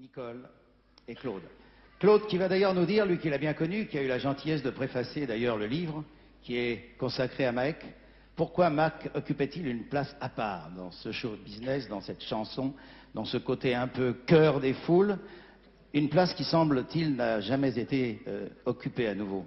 Nicole et Claude. Claude qui va d'ailleurs nous dire, lui qui l'a bien connu, qui a eu la gentillesse de préfacer d'ailleurs le livre, qui est consacré à Mike, pourquoi Mac occupait-il une place à part dans ce show business, dans cette chanson, dans ce côté un peu cœur des foules, une place qui semble-t-il n'a jamais été euh, occupée à nouveau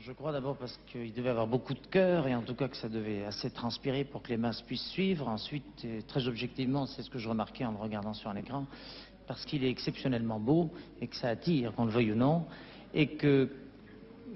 je crois d'abord parce qu'il devait avoir beaucoup de cœur et en tout cas que ça devait assez transpirer pour que les masses puissent suivre. Ensuite, très objectivement, c'est ce que je remarquais en le regardant sur un écran, parce qu'il est exceptionnellement beau et que ça attire, qu'on le veuille ou non, et que,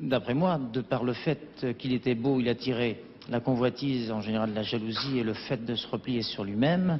d'après moi, de par le fait qu'il était beau, il attirait la convoitise, en général la jalousie et le fait de se replier sur lui-même,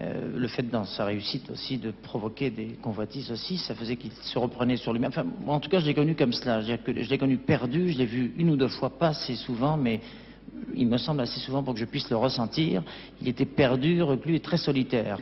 euh, le fait dans sa réussite aussi de provoquer des convoitises aussi, ça faisait qu'il se reprenait sur lui-même. Enfin, en tout cas, je l'ai connu comme cela. Je l'ai connu perdu, je l'ai vu une ou deux fois, pas assez souvent, mais il me semble assez souvent pour que je puisse le ressentir. Il était perdu, reclus et très solitaire.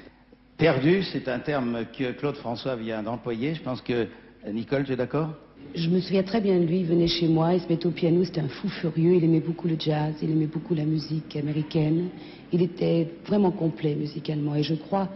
Perdu, c'est un terme que Claude François vient d'employer. Je pense que Nicole, tu es d'accord? Je me souviens très bien de lui, il venait chez moi, il se mettait au piano, c'était un fou furieux, il aimait beaucoup le jazz, il aimait beaucoup la musique américaine, il était vraiment complet musicalement. Et je crois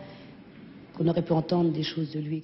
qu'on aurait pu entendre des choses de lui.